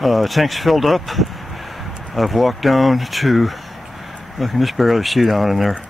Uh, tank's filled up. I've walked down to, I can just barely see down in there.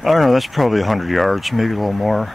I don't know, that's probably 100 yards, maybe a little more.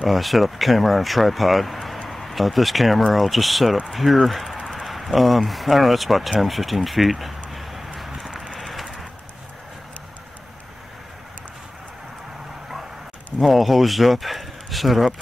Uh, set up a camera on a tripod. Uh, this camera I'll just set up here. Um, I don't know, that's about 10, 15 feet. I'm all hosed up, set up.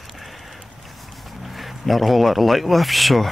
Not a whole lot of light left, so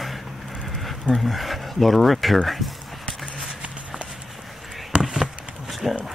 we're gonna let her rip here. Let's go.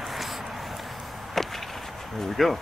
There we go.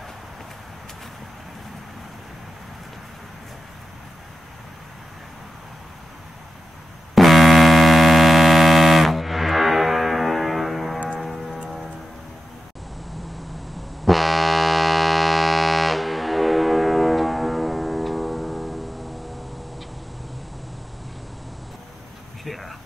Yeah.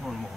One more.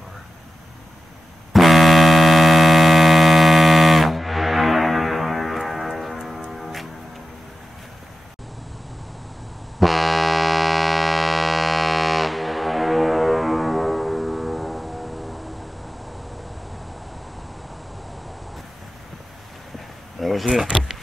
That was it.